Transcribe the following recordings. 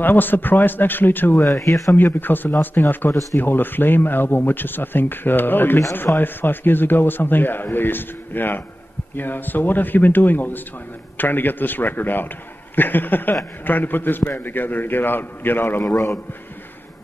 Well, I was surprised actually to uh, hear from you because the last thing I've got is the Hall Aflame album, which is I think uh, Oh, at least it? five five years ago or something. Yeah, at least. Yeah. Yeah, So what have you been doing all this time? Then? Trying to get this record out. Trying to put this band together and get out get out on the road.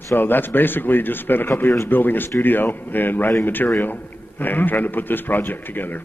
So that's basically just spent a couple years building a studio and writing material and trying to put this project together.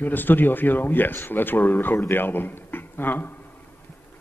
You had a studio of your own. Yes, that's where we recorded the album. Uh-huh.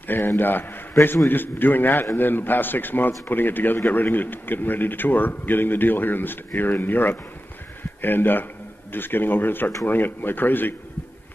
And uh, basically just doing that, and then the past six months putting it together, get ready to, getting ready to tour, getting the deal here in the, here in Europe, and uh, just getting over here and start touring it like crazy.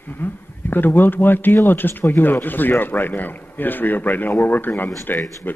You got a worldwide deal or just for No, Europe? just for Europe right now. Yeah. Just for Europe right now. We're working on the States, but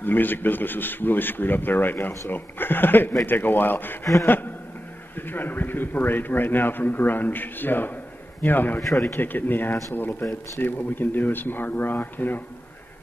the music business is really screwed up there right now, so it may take a while. They're trying to recuperate right now from grunge, so Yeah. you know, try to kick it in the ass a little bit, see what we can do with some hard rock, you know,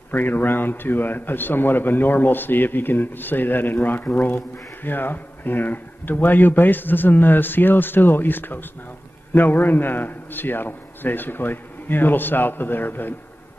bring it around to a, a somewhat of a normalcy, if you can say that in rock and roll. Yeah. Yeah. The, where you're based is this in uh, Seattle still or East Coast now? No, we're in uh, Seattle, basically, Yeah. a little south of there, but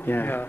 yeah.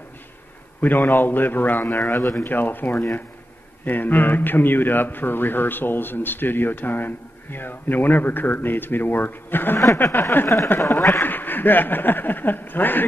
we don't all live around there. I live in California, and Mhm. uh, commute up for rehearsals and studio time. Yeah. You know, whenever Kurdt needs me to work. Time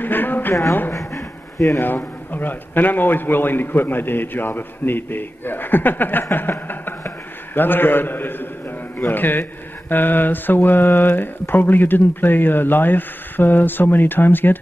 to come up now. You know, All right. and I'm always willing to quit my day job if need be. Yeah. That's Whatever good. that is at the time. Yeah. Okay. Uh, so uh, probably you didn't play uh, live uh, so many times yet.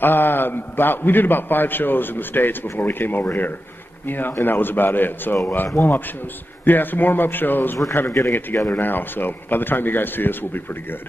Um, about, we did about five shows in the States before we came over here, Yeah. and that was about it. So, uh, Warm-up shows. yeah, some warm up shows. We're kind of getting it together now, so by the time you guys see us, we'll be pretty good.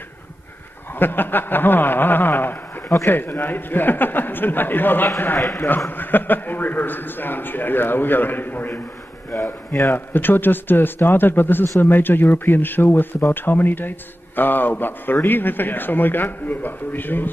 Ah, okay. Tonight? tonight. No, not tonight. No. we'll rehearse at sound check. Yeah, we got it. ready for you. Yeah. Yeah. The tour just uh, started, but this is a major European show with about how many dates? Oh, about 30, I think, Yeah. something like that. We have about 30 shows.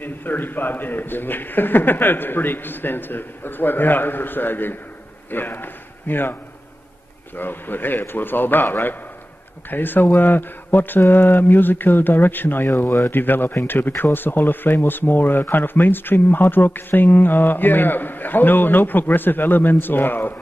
In 35 days. It's pretty extensive. That's why the Yeah. eyes are sagging. Yeah. Yeah. So, but hey, it's what it's all about, right? Okay, so uh, what uh, musical direction are you uh, developing to? Because the Hall Aflame was more uh, kind of mainstream hard rock thing. Uh, Yeah, I mean, Hall no, no progressive elements or. No,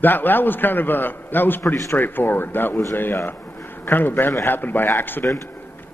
that that was kind of a that was pretty straightforward. That was a uh, kind of a band that happened by accident,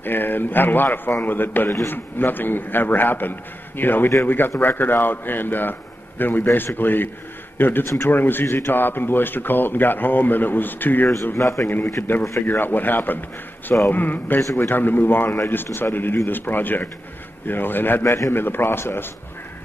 and had a lot of fun with it. But it just nothing ever happened. You know, we did we got the record out, and uh, then we basically, you know, did some touring with ZZ Top and Blue Oyster Cult, and got home, and it was two years of nothing, and we could never figure out what happened. So basically, time to move on, and I just decided to do this project. You know, and had met him in the process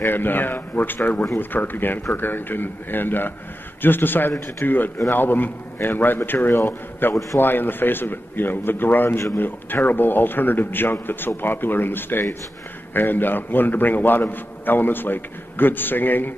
and uh, Yeah. work started working with Kirk again, Kirk Arrington, and uh, just decided to do a, an album and write material that would fly in the face of you know the grunge and the terrible alternative junk that's so popular in the states, and uh, wanted to bring a lot of elements like good singing,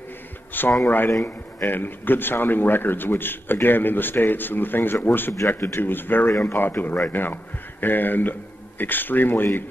songwriting, and good sounding records, which again in the states and the things that we're subjected to is very unpopular right now, and extremely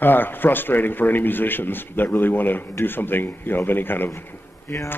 uh, frustrating for any musicians that really want to do something, you know, of any kind of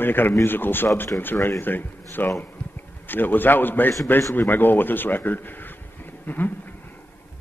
any kind of musical substance or anything. So it was that was basic, basically my goal with this record.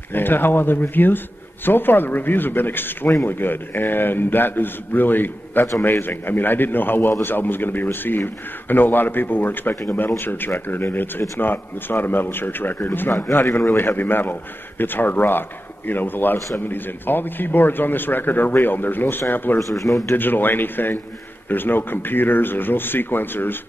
And uh, how are the reviews? So far, the reviews have been extremely good, and that is really that's amazing. I mean, I didn't know how well this album was going to be received. I know a lot of people were expecting a metal church record, and it's it's not it's not a metal church record. It's not not even really heavy metal. It's hard rock, you know, with a lot of '70s influence. All the keyboards on this record are real. There's no samplers. There's no digital anything. There's no computers. There's no sequencers.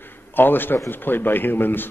All this stuff is played by humans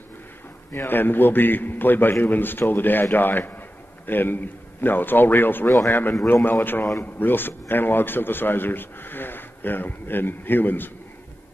Yeah. and will be played by humans till the day I die. And no, it's all real. It's real Hammond, real Mellotron, real analog synthesizers, yeah, and humans.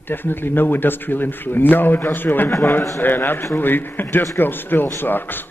Definitely no industrial influence. No industrial influence, and absolutely disco still sucks.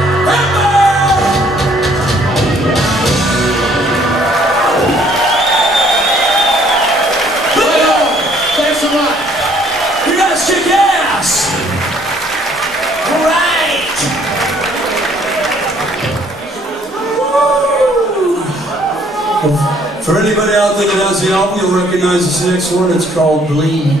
For anybody out there that has the album, you'll recognize this next one. It's called Bleed.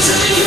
to the